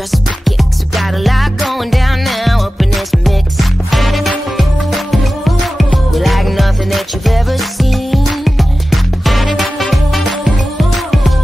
just kicks. We got a lot going down now up in this mix. We like nothing that you've ever seen.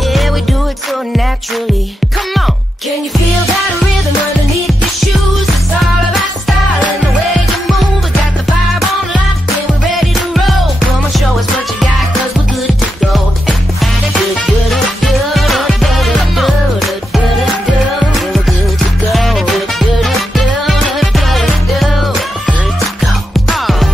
Yeah, we do it so naturally. Come on, can you feel that?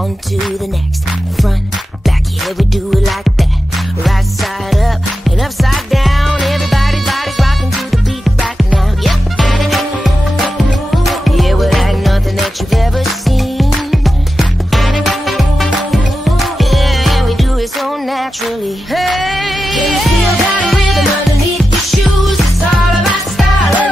on to the next. Front, back, yeah, we do it like that. Right side up and upside down.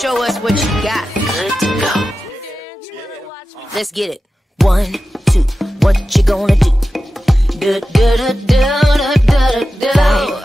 Show us what you got. Good to go. Let's get it. One, two, what you gonna do? Right,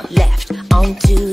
left, onto